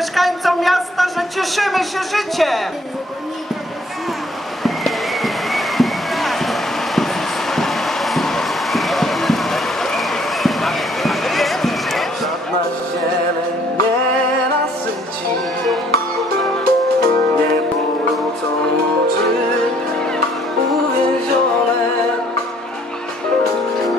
mieszkańcom miasta, że cieszymy się życiem.